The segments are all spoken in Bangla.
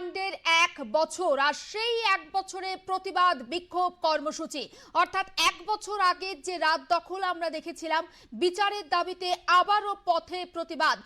কাণ্ডের এক বছর, আর সেই এক বছরে প্রতিবাদ বিক্ষোভ কর্মসূচি। অর্থাৎ এক বছর আগের যে রাত দখল আমরা দেখেছিলাম, বিচারের দাবিতে আবারও পথে প্রতিবাদ।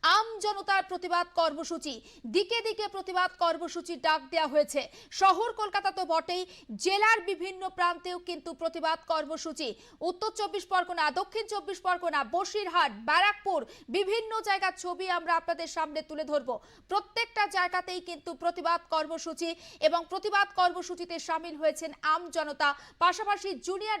আম জনতার প্রতিবাদ কর্মসূচি, দিকে দিকে প্রতিবাদ কর্মসূচি ডাক দেওয়া হয়েছে। শহর কলকাতা তো বটেই, জেলার বিভিন্ন প্রান্তেও কিন্তু প্রতিবাদ কর্মসূচি। উত্তর চব্বিশ পরগনা, দক্ষিণ চব্বিশ পরগনা, বসিরহাট, ব্যারাকপুর, বিভিন্ন জায়গার ছবি আমরা আপনাদের সামনে তুলে ধরবো। প্রত্যেকটা জায়গাতেই কিন্তু প্রতিবাদ কর্মসূচি এবং প্রতিবাদ কর্মসূচিতে সামিল হয়েছেন আম জনতা। পাশাপাশি জুনিয়র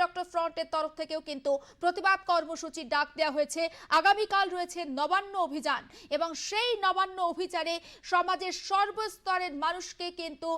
ডক্টর ফ্রন্টের তরফ থেকেও কিন্তু প্রতিবাদ কর্মসূচি ডাক দেওয়া হয়েছে। আগামীকাল রয়েছে নবান্ন অভিযান এবং সেই নবান্ন অভিযানে সমাজের সর্বস্তরের মানুষকে কিন্তু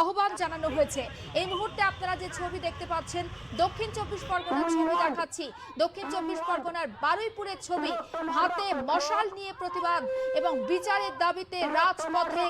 আহ্বান জানানো হয়েছে। এই মুহূর্তে আপনারা যে ছবি দেখতে পাচ্ছেন দক্ষিণ চব্বিশ পরগনার ছবি দেখাচ্ছি। দক্ষিণ চব্বিশ পরগনার বারুইপুরের ছবি হাতে মশাল নিয়ে প্রতিবাদ এবং বিচারের দাবিতে রাজপথে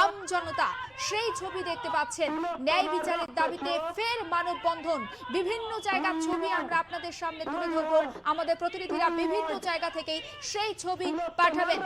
আম জনতা। সেই ছবি দেখতে পাচ্ছেন। ন্যায় বিচারের দাবিতে ফের মানববন্ধন। বিভিন্ন জায়গার ছবি আমরা আপনাদের সামনে তুলে ধরবো। আমাদের প্রতিনিধিরা বিভিন্ন জায়গা থেকেই সেই ছবি পাঠাবেন।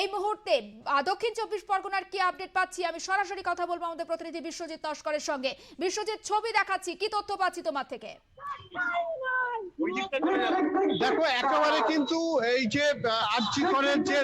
এই মুহূর্তে দক্ষিণ চব্বিশ পরগনার কি আপডেট পাচ্ছি? আমি সরাসরি কথা বলব আমাদের প্রতিনিধি বিশ্বজিৎ নস্করের সঙ্গে। বিশ্বজিৎ, ছবি দেখাচ্ছি। কি তথ্য পাচ্ছি তোমার থেকে? দেখো, একেবারে কিন্তু এই যে আর্জি করের যে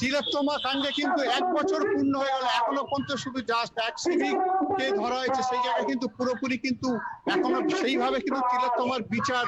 তিলোত্তমা কাণ্ডে কিন্তু এক বছর পূর্ণ হয়ে গেল। এখনও পর্যন্ত শুধু জাস্ট এক সিভিক কে ধরা হয়েছে সেই জায়গায় কিন্তু পুরোপুরি কিন্তু এখনও সেইভাবে কিন্তু তিলোত্তমার বিচার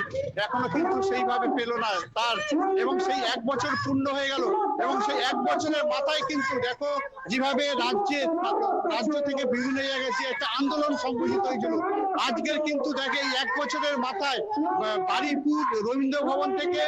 এখনও কিন্তু সেইভাবে পেল না তার। এবং সেই এক বছর পূর্ণ হয়ে গেল এবং সেই এক বছরের মাথায় কিন্তু দেখো যেভাবে রাজ্যে, রাজ্য থেকে বিভিন্ন জায়গায় একটা আন্দোলন সংগঠিত হয়েছিল। আজকের কিন্তু দেখে এই এক বছরের মাথায় বারুইপুর রবীন্দ্র ভবন থেকে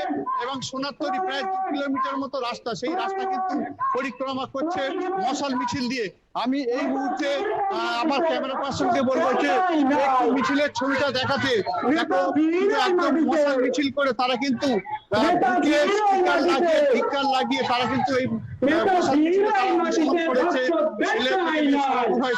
এবং সোনারতরি প্রায় দু কিলোমিটার মতো রাস্তা, সেই রাস্তা কিন্তু পরিক্রমা করছে মশাল মিছিল দিয়ে। আমি এই মুহূর্তে আমার ক্যামেরা পার্সনকে বলব যে একটু মিছিলের ছবিটা দেখাতে। দেখো একদম মশাল মিছিল করে তারা কিন্তু আহ, লাগিয়ে তারা কিন্তু এই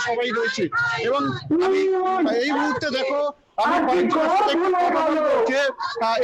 সবাই রয়েছে। এবং আমি এই মুহূর্তে দেখো আমি যে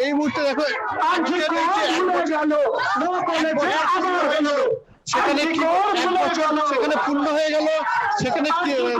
এই মুহূর্তে দেখো হয়ে সেখানে সেখানে পূর্ণ হয়ে গেল সেখানে কি এখনও?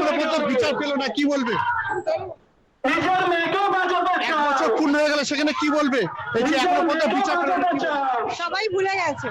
পর্যন্ত বিচার পেল না কি বলবে? পূর্ণ হয়ে গেল সেখানে কি বলবে? এই যে এখনও পর্যন্ত বিচার বলবে? সবাই ভুলে গেছে।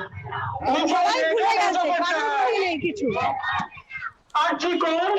সবাই ভুলে গেছে কারণ নেই কিছু।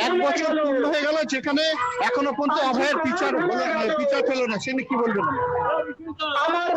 এক বছর পূর্ণ হয়ে গেল যেখানে এখনও পর্যন্ত অভয়ের বিচার হলো বিচার পেল না সেখানে কি বলবেন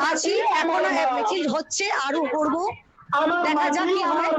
আছি এখনও মিছিল হচ্ছে আরও করব। দেখা যাক কি হয়।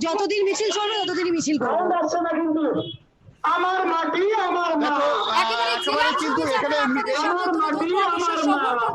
যতদিন মিছিল চলবে ততদিন মিছিল করব। আমার মাটি আমার মা। দেখো আহ, একেবারে একেবারে জেলার কিন্তু এখানে আমরা আপনাদের সামনে তুলে ধরবো,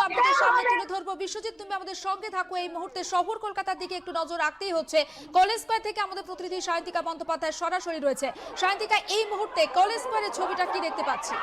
আপনাদের সামনে তুলে বিশ্বজিৎ তুমি আমাদের সঙ্গে থাকো। এই মুহূর্তে শহর কলকাতার দিকে একটু নজর রাখতেই হচ্ছে। কলেজ স্কয়ার থেকে আমাদের প্রতিনিধি সায়ন্তিকা বন্দ্যোপাধ্যায় সরাসরি রয়েছে। সায়ন্তিকা এই মুহূর্তে কলেজ স্কয়ারের ছবিটা কি দেখতে পাচ্ছি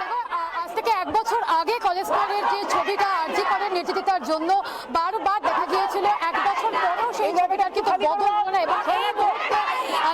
দেখো, আ- আজ থেকে এক বছর আগে যে ছবিটা আর্জি করেন নির্যাতিতার জন্য বারবার দেখা গিয়েছিল। এক বছর পরেও সেই ছবিটার কিন্তু বদল হলো না। এবং সেই মুহূর্তে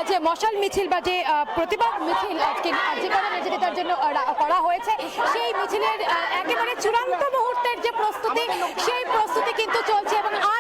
যে মশাল মিছিল বা যে প্রতিবাদ মিছিল আজকে আর্জি করেন নির্যাতিতার জন্য করা হয়েছে সেই মিছিলের একেবারে চূড়ান্ত মুহূর্তের যে প্রস্তুতি সেই প্রস্তুতি কিন্তু চলছে। এবং আরও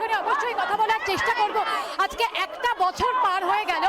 করেছেন অবশ্যই কথা বলার চেষ্টা করব। আজকে একটা বছর পার হয়ে গেল।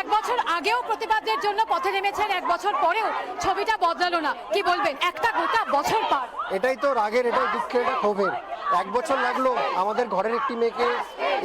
এক বছর আগেও প্রতিবাদের জন্য পথে নেমেছেন, এক বছর পরেও ছবিটা বদলালো না। কি বলবেন? একটা গোটা বছর পার। এটাই তো রাগের, এটাই দুঃখের, এটা ক্ষোভের। এক বছর লাগল, আমাদের ঘরের একটি মেয়েকে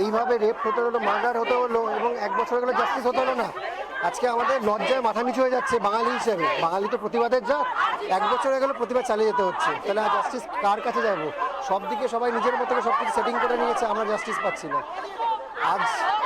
এইভাবে রেপ হতে হলো মার্ডার হতে হলো, এবং এক বছর গেলে জাস্টিস হতে হলো না। আজকে আমাদের লজ্জায় মাথা নিচু হয়ে যাচ্ছে বাঙালি হিসেবে। বাঙালি তো প্রতিবাদের যা এক বছর হয়ে গেলে প্রতিবাদ চালিয়ে যেতে হচ্ছে। তাহলে জাস্টিস কার কাছে যাব? সব দিকে সবাই নিজের মতো সব কিছু সেটিং করে নিয়েছে আমরা জাস্টিস পাচ্ছি না। আজ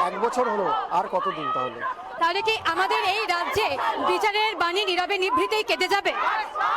এক বছর হলো আর কতদিন তাহলে? তাহলে কি আমাদের এই রাজ্যে বিচারের বাণী নীরবে নিভৃতেই কেটে যাবে?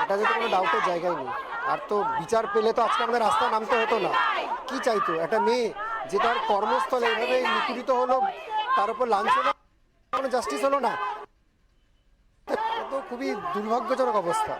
এটা যদি কোনো ডাউটের জায়গায় নেই। আর তো বিচার পেলে তো আজকে আমাদের রাস্তা নামতে হতো না। কি চাইতো? একটা মেয়ে যে তার কর্মস্থলে এইভাবে নিপীড়িত হলো তার উপর লাঞ্ছনা কোনো জাস্টিস হলো না। খুবই দুর্ভাগ্যজনক অবস্থা।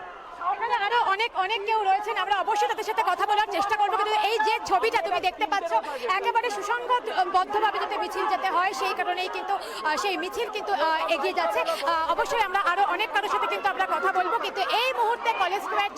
অনেক অনেক কেউ রয়েছেন। আমরা অবশ্যই তাদের সাথে কথা বলার চেষ্টা করব। কিন্তু এই যে ছবিটা তুমি দেখতে পাচ্ছ একেবারে সুসংগতবদ্ধভাবে যাতে মিছিল যেতে হয় সেই কারণেই কিন্তু সেই মিছিল কিন্তু এগিয়ে যাচ্ছে। অবশ্যই আমরা আরও অনেক কারোর সাথে কিন্তু আমরা কথা বলব। কিন্তু এই মুহূর্তে কলেজ স্কোয়ার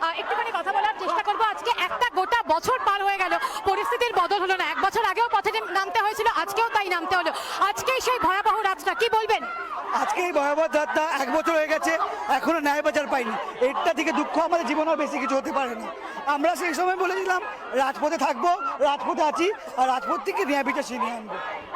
আহ, একটুখানি কথা বলার চেষ্টা করব। আজকে একটা গোটা বছর পার হয়ে গেল। পরিস্থিতির বদল হলো না। এক বছর আগেও পথে নামতে হয়েছিল আজকেও তাই নামতে হলো। আজকেই সেই ভয়াবহ রাতটা কি বলবেন? আজকে এই ভয়াবহ যাত্রা। এক বছর হয়ে গেছে। এখনও ন্যায় পাইনি। এটা থেকে দুঃখ আমাদের জীবনে বেশি কিছু হতে পারে না আমরা সেই সময় বলেছিলাম রাজপথে থাকব, রাজপথে আছি, আর রাজপথ থেকে বিচার ছিনিয়ে আনব।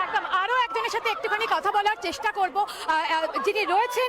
একদম, আরও একজনের সাথে একটুখানি কথা বলার চেষ্টা করব। যিনি রয়েছেন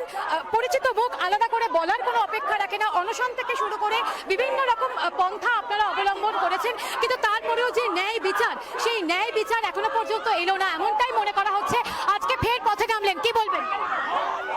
পরিচিত মুখ আলাদা করে বলার কোনো অপেক্ষা রাখে না। অনশন থেকে শুরু করে বিভিন্ন রকম পন্থা আপনারা অবলম্বন করেছেন। কিন্তু তারপরেও যে ন্যায় বিচার, সেই ন্যায় বিচার এখনও পর্যন্ত এলো না। এমনটাই মনে করা হচ্ছে। আজকে ফের পথে নামলেন, কি বলবেন?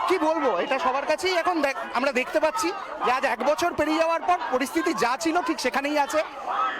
কি বলব? এটা সবার কাছেই এখন দেখ- আমরা দেখতে পাচ্ছি। যে আজ এক বছর পেরিয়ে যাওয়ার পর পরিস্থিতি যা ছিল ঠিক সেখানেই আছে।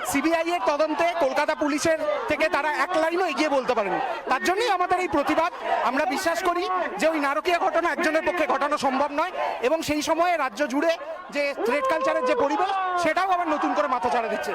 সিবিআই এর তদন্তে কলকাতা পুলিশের থেকে তারা এক লাইনও এগিয়ে বলতে পারেনি। তার জন্যই আমাদের এই প্রতিবাদ। আমরা বিশ্বাস করি যে ওই নারকীয় ঘটনা একজনের পক্ষে ঘটানো সম্ভব নয় এবং সেই সময়ে রাজ্য জুড়ে যে থ্রেড কালচারের যে পরিবেশ সেটাও আবার নতুন করে মাথা ছাড়া দিচ্ছে।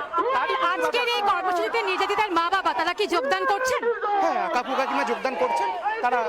আজকের এই কর্মসূচিতে নির্যাতিতার মা বাবা তারা কি যোগদান করছেন? হ্যাঁ কাকু কাকিমা যোগদান করছেন তারা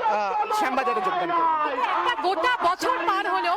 শ্যামবাজারে যোগদান করছেন। গোটা বছর পার হলো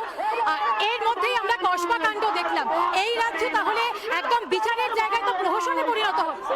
এর মধ্যেই আমরা কসবা কাণ্ড দেখলাম। এই রাজ্য তাহলে একদম বিচারের জায়গায় তো প্রহসনে পরিণত হচ্ছে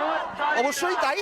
অবশ্যই তাই।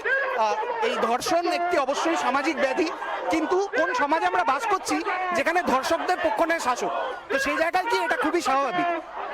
এই ধর্ষণ একটি অবশ্যই সামাজিক ব্যাধি। কিন্তু কোন সমাজে আমরা বাস করছি, যেখানে ধর্ষকদের পক্ষ নেয় শাসক? তো সেই জায়গায় কি এটা খুবই স্বাভাবিক।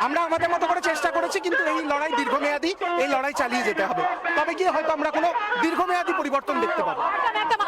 আমরা আমাদের মতো করে চেষ্টা করেছি, কিন্তু এই লড়াই দীর্ঘমেয়াদী, এই লড়াই চালিয়ে যেতে হবে। তবে গিয়ে হয়তো আমরা কোনো দীর্ঘমেয়াদী পরিবর্তন দেখতে পাবো।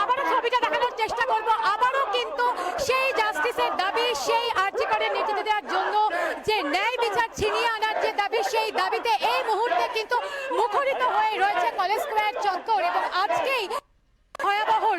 আবারও ছবিটা দেখানোর চেষ্টা করব। আবারও কিন্তু সেই জাস্টিসের দাবি, সেই আর্জিকরের নির্যাতিতার জন্য যে ন্যায় বিচার ছিনিয়ে আনার যে দাবি, সেই দাবিতে এই মুহূর্তে কিন্তু মুখরিত হয়ে রয়েছে কলেজ স্কোয়ার চত্বর। এবং আজকেই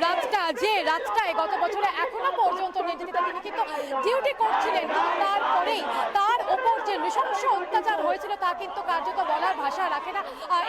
রাতটা যে রাতটায় গত বছরে এখনও পর্যন্ত নির্যাতিতা তিনি কিন্তু ডিউটি করছিলেন তারপরেই তার ওপর যে নৃশংস অত্যাচার হয়েছিল, তা কিন্তু কার্যত বলার ভাষা রাখে না।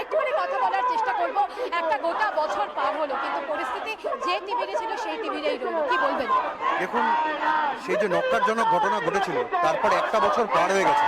একটুখানি কথা বলার চেষ্টা করব, একটা গোটা বছর পার হলো, কিন্তু পরিস্থিতি যে টিভিরে ছিল সেই টিভিরেই রইল। কি বলবেন? দেখুন, সেই যে নক্কারজনক ঘটনা ঘটেছিল, তারপর একটা বছর পার হয়ে গেছে।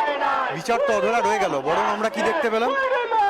বিচার তো অধরা রয়ে গেল, বরং আমরা কি দেখতে পেলাম?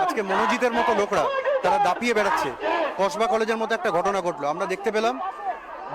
আজকে মনোজিতের মতো লোকরা, তারা দাপিয়ে বেড়াচ্ছে। কসবা কলেজের মতো একটা ঘটনা ঘটলো। আমরা দেখতে পেলাম,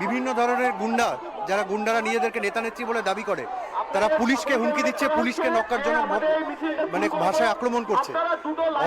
বিভিন্ন ধরনের গুন্ডা, যারা গুন্ডারা নিজেদেরকে নেতা নেত্রী বলে দাবি করে, তারা পুলিশকে হুমকি দিচ্ছে, পুলিশকে নক্কারজনক মানে ভাষায় আক্রমণ করছে।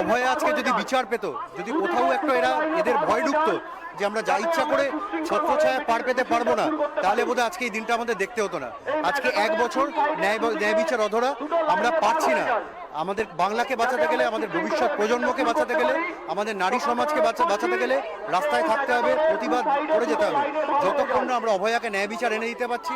অভয়ে আজকে যদি বিচার পেত, যদি কোথাও একটা এরা এদের ভয় ঢুকতো, যে আমরা যা ইচ্ছা করে ছত্রছায়া পার পেতে পারব না, তাহলে বোধহয় আজকে এই দিনটা আমাদের দেখতে হতো না। আজকে এক বছর ন্যায় ন্যায় বিচার অধরা, আমরা পারছি না। আমাদের বাংলাকে বাঁচাতে গেলে আমাদের ভবিষ্যৎ প্রজন্মকে বাঁচাতে গেলে আমাদের নারী সমাজকে বাঁচা- বাঁচাতে গেলে রাস্তায় থাকতে হবে প্রতিবাদ করে যেতে হবে। যতক্ষণ না আমরা অভয়াকে ন্যায় বিচার এনে দিতে পারছি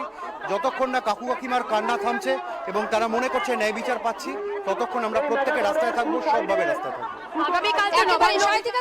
যতক্ষণ না কাকু কাকিমার কান্না থামছে এবং তারা মনে করছে ন্যায় বিচার পাচ্ছি ততক্ষণ আমরা প্রত্যেকে রাস্তায় থাকব সবভাবে রাস্তায় থাকব।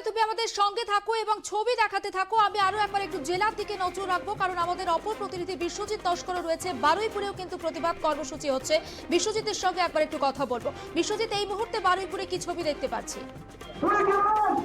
তুমি আমাদের সঙ্গে থাকো এবং ছবি দেখাতে থাকো। আমি আরও একবার একটু জেলার দিকে নজর রাখব কারণ আমাদের অপর প্রতিনিধি বিশ্বজিৎ নস্কর রয়েছে। বারুইপুরেও কিন্তু প্রতিবাদ কর্মসূচি হচ্ছে। বিশ্বজিতের সঙ্গে একবার একটু কথা বলব। বিশ্বজিৎ এই মুহূর্তে বারুইপুরে কি ছবি দেখতে পাচ্ছি?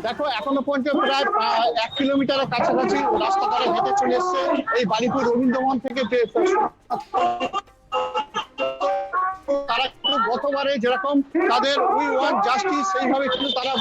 দেখো, এখনও পর্যন্ত প্রায় এক কিলোমিটারের কাছাকাছি রাস্তা ধরে হেঁটে চলে এসছে এই বালিপুর রবীন্দ্রমন থেকে তারা গতবারে যেরকম তাদের উই ওয়ান্ট জাস্টিস সেইভাবে কিন্তু তারা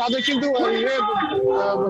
তাদের কিন্তু ইয়ে,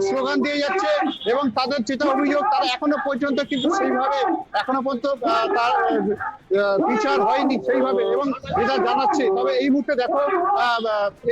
স্লোগান দিয়ে যাচ্ছে এবং তাদের যেটা অভিযোগ তারা এখনও পর্যন্ত কিন্তু সেইভাবে এখনও পর্যন্ত তার বিচার হয়নি সেইভাবে এবং এটা জানাচ্ছে। তবে এই মুহূর্তে দেখো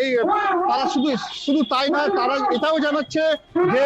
এই তারা শুধু শুধু তাই নয় তারা এটাও জানাচ্ছে যে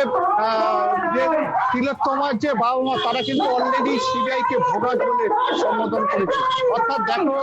যে তিলোত্তমার যে বাবা মা তারা কিন্তু অলরেডি সিবিআই কে ভোগাট বলে সম্বোধন করেছে। অর্থাৎ দেখো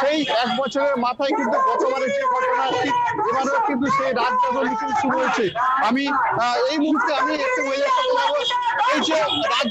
সেই এক বছরের মাথায় কিন্তু গতবারে যে ঘটনা এবারেও কিন্তু সেই জাগরণ মিছিল শুরু হয়েছে। আমি এই মুহূর্তে আমি একটু ওয়েদার সাথে যাব এই যে রাত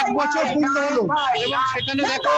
এক বছর পূর্ণ হলো এবং সেখানে দেখো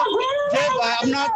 যে আপনার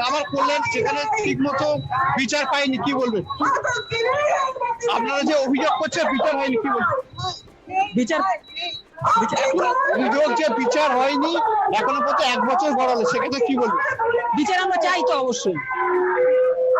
আহ, করলেন সেখানে ঠিক বিচার পায়নি কি বলবেন আপনারা যে অভিযোগ করছে বিচার হয়নি কি বলবেন বিচার অভিযোগ যে বিচার হয়নি এখনও পর্যন্ত এক বছর গড়ালো সেক্ষেত্রে কি বলবেন বিচার আমরা চাই তো অবশ্যই।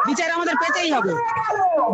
বিচার আমাদের পেতেই হবে।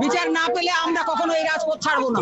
বিচার না পেলে আমরা কখনো এই রাজপথ ছাড়বো না।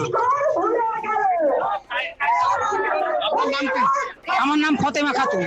আমার নাম ফতেমা খাতুন।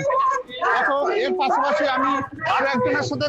দেখো এর পাশাপাশি আমি আরও একজনের সাথে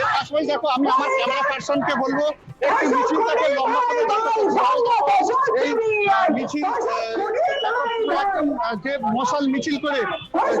এর পাশাপাশি দেখো আমি আমার ক্যামেরা পার্সনকে বলব একটু মিছিলটাকে লম্বা করে এই মিছিল যে মশাল মিছিল করে,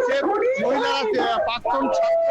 যে মহিলারা প্রাক্তন ছাত্র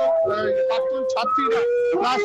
প্রাক্তন ছাত্রীরা প্লাস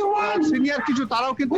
সিনিয়র কিছু, তারাও কিন্তু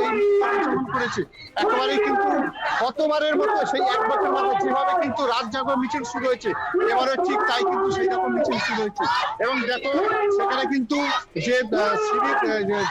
করেছে। একেবারেই কিন্তু গতবারের মতো সেই এক বছর মতো যেভাবে কিন্তু রাত জাগো মিছিল শুরু হয়েছে এবারে ঠিক তাই কিন্তু সেই রকম মিছিল শুরু হয়েছে। এবং দেখো, সেখানে কিন্তু যে সিভিক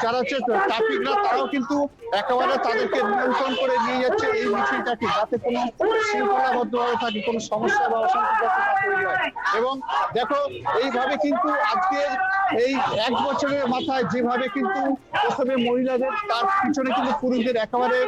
যারা হচ্ছে ট্রাফিকরা তারাও কিন্তু একেবারে তাদেরকে নিয়ন্ত্রণ করে নিয়ে যাচ্ছে এই মিছিলটাকে, যাতে কোনো শৃঙ্খলাবদ্ধভাবে থাকে, কোনো সমস্যা বা হয় এবং দেখো এইভাবে কিন্তু আজকে এই এক বছরের মাথায় যেভাবে কিন্তু প্রথমে মহিলাদের তার পিছনে কিন্তু পুরুষদের একেবারে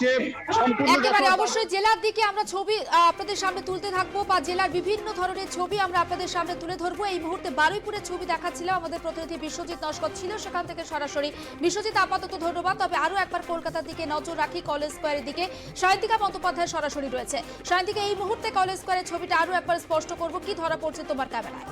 যে সম্পূর্ণ একেবারে অবশ্যই জেলার দিকে আমরা ছবি আপনাদের সামনে তুলতে থাকব বা জেলার বিভিন্ন ধরনের ছবি আমরা আপনাদের সামনে তুলে ধরবো। এই মুহূর্তে বারুইপুরের ছবি দেখাচ্ছিল আমাদের প্রতিনিধি বিশ্বজিৎ নস্কর ছিল সেখান থেকে সরাসরি বিশ্বজিৎ আপাতত ধন্যবাদ। তবে আরও একবার কলকাতার দিকে নজর রাখি কলেজ স্কোয়ারের দিকে সায়ন্তিকা বন্দ্যোপাধ্যায় সরাসরি রয়েছে। সায়ন্তিকা এই মুহূর্তে কলেজ স্কোয়ারের ছবিটা আরও একবার স্পষ্ট করব কি ধরা পড়ছে তোমার ক্যামেরায়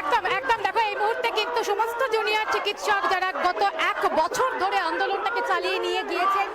একদম একদম দেখো এই মুহূর্তে কিন্তু সমস্ত জুনিয়র চিকিৎসক যারা গত এক বছর ধরে আন্দোলনটাকে চালিয়ে নিয়ে গিয়েছেন,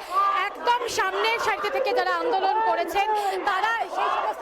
একদম সামনের সারিতে থেকে যারা আন্দোলন করেছেন, তারা সেই সমস্ত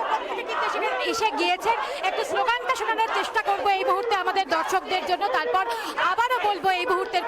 এসে গিয়েছেন। একটু স্লোগানটা শোনানোর চেষ্টা করব এই মুহূর্তে আমাদের দর্শকদের জন্য। তারপর আবারও বলব এই মুহূর্তের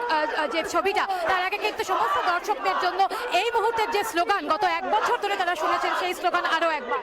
যে ছবিটা, তার আগে কিন্তু সমস্ত দর্শকদের জন্য এই মুহূর্তের যে স্লোগান, গত এক বছর ধরে তারা শুনেছেন সেই স্লোগান আরও একবার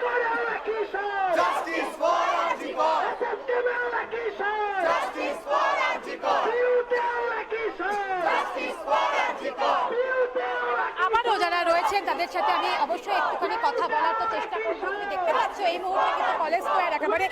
আবারও যারা রয়েছেন তাদের সাথে আমি অবশ্যই একটুখানি কথা বলার তো চেষ্টা করব। তুমি দেখতে পাচ্ছ, এই মুহূর্তে কিন্তু কলেজ স্কোয়ার একেবারে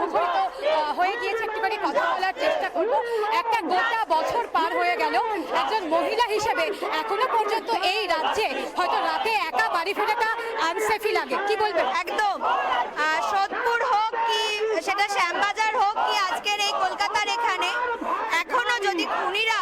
মুখরিত হয়ে গিয়েছে। একটুখানি কথা বলার চেষ্টা করব। একটা গোটা বছর পার হয়ে গেল। একজন মহিলা হিসেবে এখনও পর্যন্ত এই রাজ্যে হয়তো রাতে একা বাড়ি ফেরাটা আনসেফি লাগে। কি বলবেন? একদম। সোদপুর হোক কি, সেটা শ্যামবাজার হোক কি আজকের এই কলকাতার এখানে এখনও যদি খুনিরা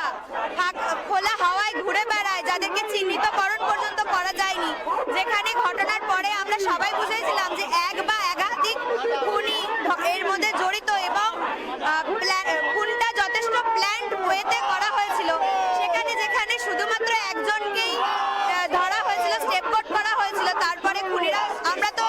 ফাঁক- খোলা হাওয়ায় ঘুরে বেড়ায় যাদেরকে চিহ্নিতকরণ পর্যন্ত করা যায়নি যেখানে ঘটনার পরে আমরা সবাই বুঝেছিলাম যে এক বা একাধিক খুনি ধ- এর মধ্যে জড়িত এবং আহ, প্ল্যা- খুনটা যথেষ্ট প্ল্যান্ড ওয়েতে করা হয়েছিল সেখানে যেখানে শুধুমাত্র একজনকেই আহ, ধরা হয়েছিল স্টেপ কোট করা হয়েছিল তারপরে খুনিরা আমরা তো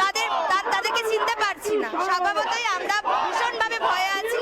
তাদের তা- তাদেরকে চিনতে পারছি না স্বভাবতই আমরা ভীষণভাবে ভয়ে আছি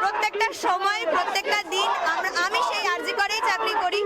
প্রত্যেকটা সময় প্রত্যেকটা দিন আমরা আমি সেই আর্জি করেই চাকরি করি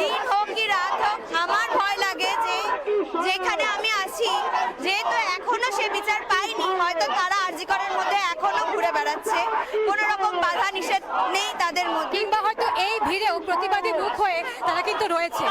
দিন হোক কি রাত হোক আমার ভয় লাগে যে যেখানে আমি আছি যেহেতু এখনও সে বিচার পাইনি হয়তো তারা আর্জি করার মধ্যে এখনও ঘুরে বেড়াচ্ছে কোনো রকম বাধা নিষেধ নেই তাদের মধ্যে কিংবা হয়তো এই ভিড়েও প্রতিবাদী মুখ হয়ে তারা কিন্তু রয়েছে।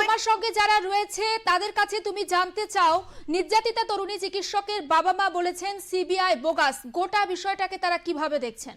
তোমার সঙ্গে যারা রয়েছে তাদের কাছে তুমি জানতে চাও নির্যাতিতা তরুণী চিকিৎসকের বাবা মা বলেছেন সিবিআই বোগাস গোটা বিষয়টাকে তারা কীভাবে দেখছেন?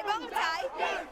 এবং চাই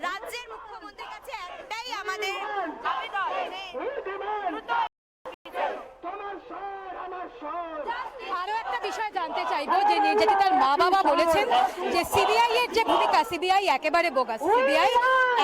রাজ্যের মুখ্যমন্ত্রীর কাছে একটাই আমাদের আরও একটা বিষয় জানতে চাইব, যে নির্যাতিতার মা বাবা বলেছেন যে সিবিআই এর যে ভূমিকা সিবিআই একেবারে বোগাস। সিবিআই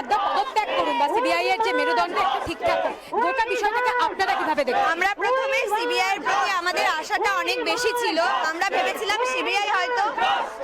একদম পদত্যাগ করুন বা সিবিআই এর যে মেরুদণ্ড, একটু ঠিকঠাক। গোটা বিষয়টাকে আপনারা কীভাবে দেখেন আমরা প্রথমে সিবিআই এর প্রতি আমাদের আশাটা অনেক বেশি ছিল। আমরা ভেবেছিলাম সিবিআই হয়তো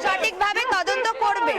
সঠিকভাবে তদন্ত করবে।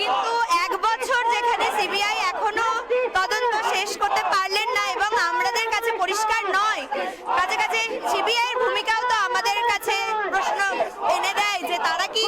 কিন্তু এক বছর যেখানে সিবিআই এখনও তদন্ত শেষ করতে পারলেন না এবং আমাদের কাছে পরিষ্কার নয়। কাছে কাছে সিবিআই এর ভূমিকাও তো আমাদের কাছে প্রশ্ন এনে দেয় যে তারা কি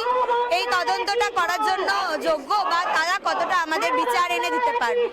তদন্তটা করার জন্য যোগ্য বা তারা কতটা আমাদের বিচার এনে দিতে পারবে?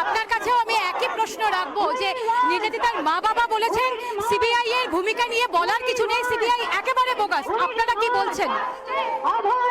আপনার কাছেও আমি একই প্রশ্ন রাখব যে নির্যাতিতার মা বাবা বলেছেন সিবিআই এর ভূমিকা নিয়ে বলার কিছু নেই সিবিআই একেবারে বোগাস। আপনারা কি বলছেন?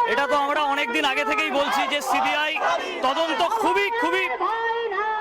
এটা তো আমরা অনেক দিন আগে থেকেই বলছি যে সিবিআই তদন্ত খুবই খুবই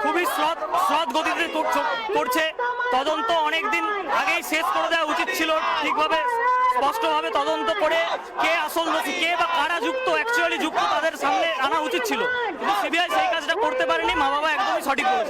খুবই সৎ শ্রদ গতিতে করছ- করছে। তদন্ত অনেক দিন আগেই শেষ করে দেওয়া উচিত ছিল ঠিকভাবে। স্পষ্টভাবে তদন্ত করে কে আসল দোষী কে বা কারা যুক্ত অ্যাকচুয়ালি যুক্ত তাদের সামনে আনা উচিত ছিল। কিন্তু সিবিআই সেই কাজটা করতে পারেনি মা বাবা একদমই সঠিক এবং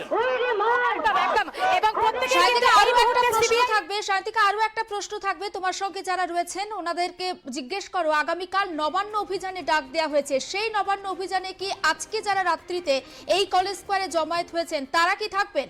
আরও একটা প্রশ্ন সিবিআই থাকবে সায়ন্তিকা আরও একটা প্রশ্ন থাকবে তোমার সঙ্গে যারা রয়েছেন ওনাদেরকে জিজ্ঞেস করো আগামীকাল নবান্ন অভিযানে ডাক দেওয়া হয়েছে সেই নবান্ন অভিযানে কি আজকে যারা রাত্রিতে এই কলেজ স্কোয়ারে জমায়েত হয়েছেন তারা কি থাকবেন?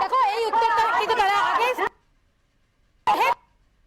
দেখো এই উত্তরটা কিন্তু তারা আগে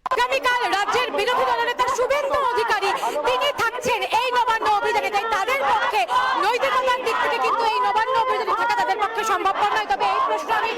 আগামীকাল রাজ্যের বিরোধী দলনেতা শুভেন্দু অধিকারী তিনি থাকছেন এই নবান্ন অভিযানে। তাই তাদের পক্ষে নৈতিকতার দিক থেকে কিন্তু এই নবান্ন অভিযানে থাকা তাদের পক্ষে সম্ভবপর নয়। তবে এই প্রশ্ন আমি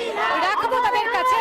রাখব তাদের কাছে।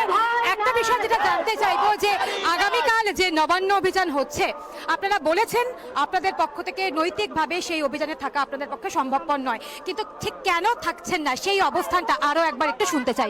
একটা বিষয় যেটা জানতে চাইব যে আগামীকাল যে নবান্ন অভিযান হচ্ছে আপনারা বলেছেন আপনাদের পক্ষ থেকে নৈতিকভাবে সেই অভিযানে থাকা আপনাদের পক্ষে সম্ভবপর নয়। কিন্তু ঠিক কেন থাকছেন না? সেই অবস্থানটা আরও একবার একটু শুনতে চাই।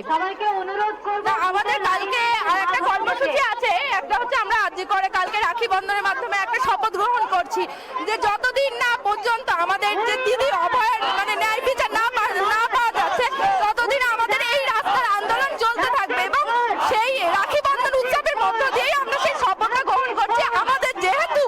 আমাদের কালকে আর একটা কর্মসূচি আছে। একটা হচ্ছে আমরা আজকে করে কালকে রাখি বন্ধনের মাধ্যমে একটা শপথ গ্রহণ করছি। যে যতদিন না পর্যন্ত আমাদের যে দিদি অভয়ের মানে ন্যায় বিচার না পা- না পাওয়া যাচ্ছে ততদিন আমাদের এই রাস্তার আন্দোলন চলতে থাকবে এবং সেই রাখি বন্ধন উৎসবের মধ্য দিয়েই আমরা সেই শপথটা গ্রহণ করছি আমাদের যেহেতু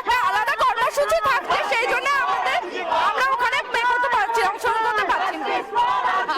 একটা আলাদা কর্মসূচি থাকছে সেই জন্য আমাদের আমরা ওখানে পে করতে পারছি অংশগ্রহণ করতে পারছি না।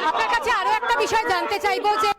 আপনার কাছে আরও একটা বিষয় জানতে চাইব যে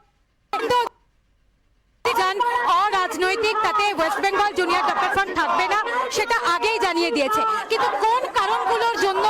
যান অরাজনৈতিক তাতে West Bengal junior doctor front থাকবে না সেটা আগেই জানিয়ে দিয়েছে কিন্তু কোন কারণগুলোর জন্য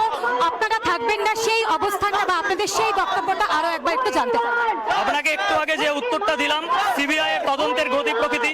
আপনারা থাকবেন না সেই অবস্থানটা বা আপনাদের সেই বক্তব্যটা আরও একবার একটু জানতে চাই আপনাকে একটু আগে যে উত্তরটা দিলাম সিবিআই এর তদন্তের গতি প্রকৃতি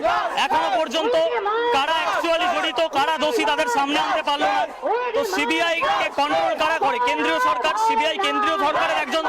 পর্যন্ত কারা অ্যাকচুয়ালি জড়িত কারা দোষী তাদের সামনে আনতে পারল না। তো সিবিআই কে কন্ট্রোল কারা করে? কেন্দ্রীয় সরকার সিবিআই কেন্দ্রীয় সরকারের একজন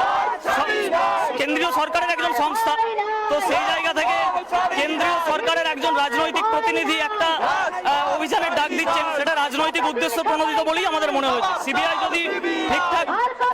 কেন্দ্রীয় সরকারের একজন সংস্থা। তো সেই জায়গা থেকে কেন্দ্রীয় সরকারের একজন রাজনৈতিক প্রতিনিধি একটা অভিযানের ডাক দিচ্ছেন। সেটা রাজনৈতিক উদ্দেশ্য প্রণোদিত বলেই আমাদের মনে হয়েছে। সিবিআই যদি ঠিকঠাক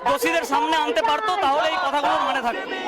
দোষীদের সামনে আনতে পারতো, তাহলে এই কথাগুলো মানে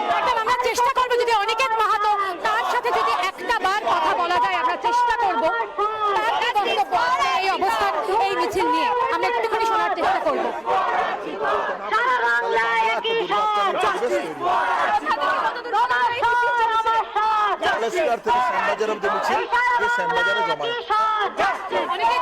ম্যাডাম, আমরা চেষ্টা করব যদি অনিকেত মাহাতো তার সাথে যদি কথা বলা যায় আমরা চেষ্টা করব এই অবস্থান এই মিছিল নিয়ে আমরা একটুখানি শোনার চেষ্টা করব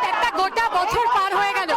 একটা গোটা বছর পার হয়ে গেল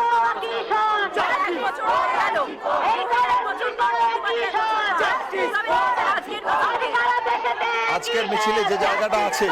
আজকের মিছিলে যে জায়গাটা আছে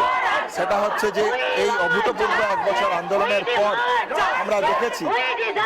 সেটা হচ্ছে যে এই অভূতপূর্ব এক বছর আন্দোলনের পর আমরা দেখেছি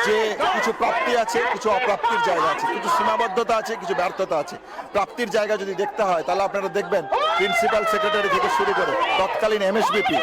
যে কিছু প্রাপ্তি আছে কিছু অপ্রাপ্তির জায়গা আছে কিছু সীমাবদ্ধতা আছে কিছু ব্যর্থতা আছে। প্রাপ্তির জায়গা যদি দেখতে হয় তাহলে আপনারা দেখবেন প্রিন্সিপাল সেক্রেটারি থেকে শুরু করে তৎকালীন এমএসবিপি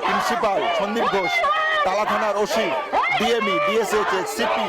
প্রিন্সিপাল সন্দীপ ঘোষ তালা থানার OC DME DSH CP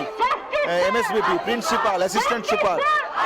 MSVP principal assistant super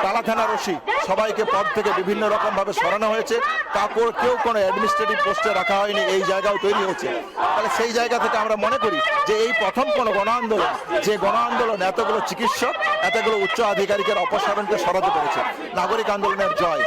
Tala থানা ওসি সবাইকে পদ থেকে বিভিন্ন রকম ভাবে সরানো হয়েছে। তারপর কেউ কোনো অ্যাডমিনিস্ট্রেটিভ পোস্টে রাখা হয়নি, এই জায়গাও তৈরি হয়েছে। তাহলে সেই জায়গা থেকে আমরা মনে করি যে এই প্রথম কোনো গণ আন্দোলন যে গণ আন্দোলন এতগুলো চিকিৎসক, এতগুলো উচ্চ আধিকারিকের অপসারণকে সরাতে পেরেছে। নাগরিক আন্দোলনের জয়।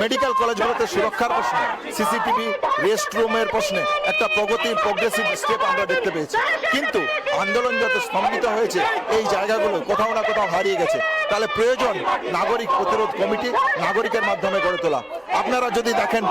মেডিকেল কলেজগুলোতে সুরক্ষার প্রশ্নে, সিসিটিভি রেস্ট রুমের প্রশ্নে একটা প্রগতি প্রগ্রেসিভ স্টেপ আমরা দেখতে পেয়েছি। কিন্তু আন্দোলন যাতে স্তম্ভিত হয়েছে, এই জায়গাগুলো কোথাও না কোথাও হারিয়ে গেছে। তাহলে প্রয়োজন নাগরিক প্রতিরোধ কমিটি নাগরিকের মাধ্যমে গড়ে তোলা। আপনারা যদি দেখেন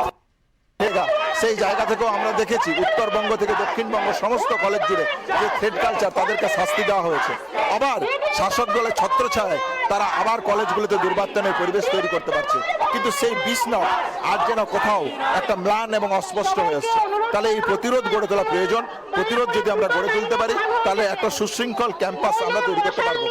সেই জায়গা থেকেও আমরা দেখেছি উত্তরবঙ্গ থেকে দক্ষিণবঙ্গ সমস্ত কলেজ জুড়ে যে থ্রেড কালচার তাদেরকে শাস্তি দেওয়া হয়েছে। আবার শাসক দলের ছত্রছায়ায় তারা আবার কলেজগুলোতে দুর্বাত্তনের পরিবেশ তৈরি করতে পারছে। কিন্তু সেই বিষ্ণব আজ যেন কোথাও একটা ম্লান এবং অস্পষ্ট হয়ে আসছে। তাহলে এই প্রতিরোধ গড়ে তোলা প্রয়োজন। প্রতিরোধ যদি আমরা গড়ে তুলতে পারি, তাহলে একটা সুশৃঙ্খল ক্যাম্পাস আমরা তৈরি করতে পারব।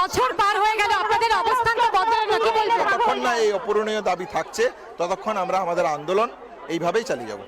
বছর পার হয়ে গেল আপনাদের অবস্থান তো বদলানো কি বলবেন? যতক্ষণ না এই অপূরণীয় দাবি থাকছে ততক্ষণ আমরা আমাদের আন্দোলন এইভাবেই চালিয়ে যাব।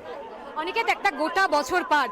অনেকে একটা গোটা বছর পার।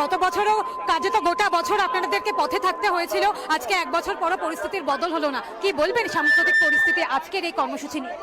গত বছরও কাজে তো গোটা বছর আপনাদেরকে পথে থাকতে হয়েছিল। আজকে এক বছর পরও পরিস্থিতির বদল হলো না। কি বলবেন সাম্প্রতিক পরিস্থিতি আজকের এই কর্মসূচি নিয়ে?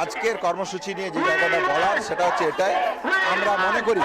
আজকের কর্মসূচি নিয়ে যে জায়গাটা বলার, সেটা হচ্ছে এটাই। আমরা মনে করি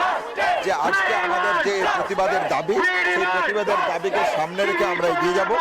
যে আজকে আমাদের যে প্রতিবাদের দাবি, সেই প্রতিবাদের দাবিকে সামনে রেখে আমরা এগিয়ে যাব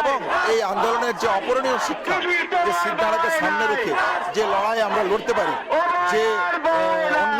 এবং এই আন্দোলনের যে অপরণীয় শিক্ষা, যে সিদ্ধান্তকে সামনে রেখে যে লড়াই আমরা লড়তে পারি, যে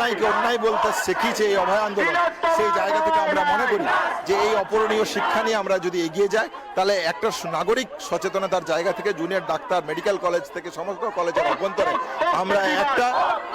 অন্যায়কে অন্যায় বলতে শিখিয়েছে এই অভয় আন্দোলন, সেই জায়গা থেকে আমরা মনে করি যে এই অপূরণীয় শিক্ষা নিয়ে আমরা যদি এগিয়ে যাই, তাহলে একটা নাগরিক সচেতনতার জায়গা থেকে জুনিয়র ডাক্তার, মেডিকেল কলেজ থেকে সমস্ত কলেজের অভ্যন্তরে আমরা একটা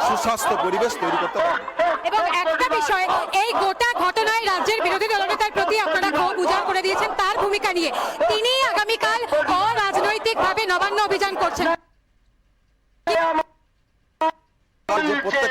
সুস্বাস্থ্য পরিবেশ তৈরি করতে পারব। এবং একটা বিষয়, এই গোটা ঘটনায় রাজ্যের বিরোধী দলনেতার প্রতি আপনারা ক্ষোভ উজাড় করে দিয়েছেন তার ভূমিকা নিয়ে। তিনি আগামীকাল অরাজনৈতিক ভাবে নবান্ন অভিযান করছেন আর যে প্রত্যেক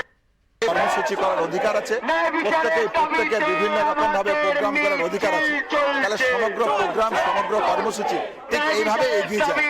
কর্মসূচি করার অধিকার আছে। প্রত্যেকেই প্রত্যেকের বিভিন্ন রকম ভাবে প্রোগ্রাম করার অধিকার আছে। তাহলে সমগ্র প্রোগ্রাম সমগ্র কর্মসূচি ঠিক এইভাবে এগিয়ে যায়।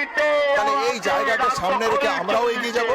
তাহলে এই জায়গাটা সামনে রেখে আমরাও এগিয়ে যাব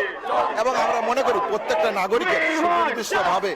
এবং আমরা মনে করি প্রত্যেকটা নাগরিকের সুনির্দিষ্টভাবে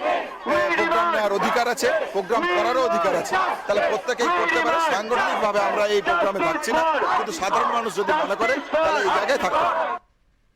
প্রোগ্রাম নেওয়ার অধিকার আছে প্রোগ্রাম করারও অধিকার আছে। তাহলে প্রত্যেকেই করতে পারে। সাংগঠনিকভাবে আমরা এই প্রোগ্রামে থাকছি না। কিন্তু সাধারণ মানুষ যদি মনে করে তাহলে এই জায়গায় থাকতে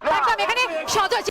একদম এখানে সদস্য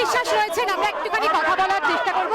বিশ্বাস রয়েছেন আমরা একটুখানি কথা বলার চেষ্টা করব।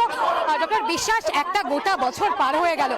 ডক্টর, বিশ্বাস একটা গোটা বছর পার হয়ে গেল।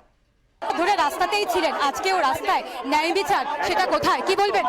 ধরে রাস্তাতেই ছিলেন, আজকেও রাস্তায় ন্যায় বিচার, সেটা কোথায়? কি বলবেন?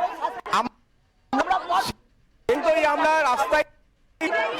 আমরা রাস্তায়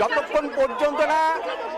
যতক্ষণ পর্যন্ত না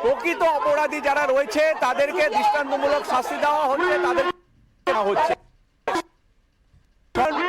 প্রকৃত অপরাধী যারা রয়েছে, তাদেরকে দৃষ্টান্তমূলক শাস্তি দেওয়া হচ্ছে, তাদের হচ্ছে।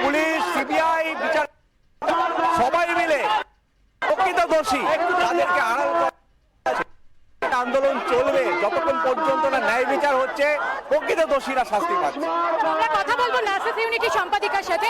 পুলিশ, সিবিআই বিচার সবাই মিলে প্রকৃত দোষী তাদেরকে আড়াল আন্দোলন চলবে যতক্ষণ পর্যন্ত না ন্যায় বিচার হচ্ছে প্রকৃত দোষীরা শাস্তি পাচ্ছে। আমরা কথা বলব নার্সেস ইউনিটি সম্পাদিকার সাথে।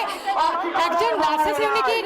একজন নার্সেস ইউনিটির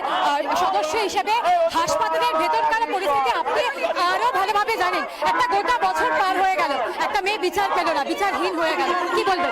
সদস্য হিসেবে হাসপাতালের ভেতরকার পরিস্থিতি আপনি আরও ভালোভাবে জানেন। একটা গোটা বছর পার হয়ে গেল একটা মেয়ে বিচার পেল না বিচারহীন হয়ে গেল। কি বলবেন?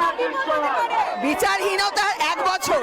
বিচারহীনতার এক বছর।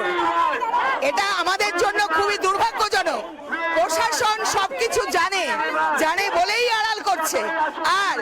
এটা আমাদের জন্য খুবই দুর্ভাগ্যজনক প্রশাসন সবকিছু জানে জানে বলেই আড়াল করছে আর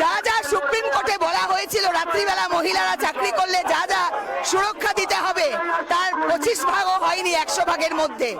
যা যা সুপ্রিম কোর্টে বলা হয়েছিল রাত্রিবেলা মহিলারা চাকরি করলে যা যা সুরক্ষা দিতে হবে তার পঁচিশ ভাগও হয়নি একশো ভাগের মধ্যে।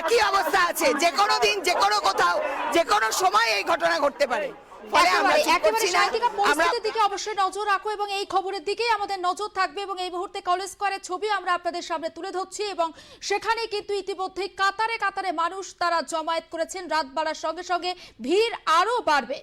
একই অবস্থা আছে যে কোনো দিন যে কোনো কোথাও যে কোনো সময় এই ঘটনা ঘটতে পারে। ফলে আমরা একেবারে চুপ একেবারে করছি না সাহিত্যিকা আমরা পরিস্থিতির দিকে অবশ্যই নজর রাখো এবং এই খবরের দিকেই আমাদের নজর থাকবে এবং এই মুহূর্তে কলেজ স্কোয়ারের ছবি আমরা আপনাদের সামনে তুলে ধরছি এবং সেখানে কিন্তু ইতিমধ্যেই কাতারে কাতারে মানুষ তারা জমায়েত করেছেন রাত বাড়ার সঙ্গে সঙ্গে ভিড় আরও বাড়বে।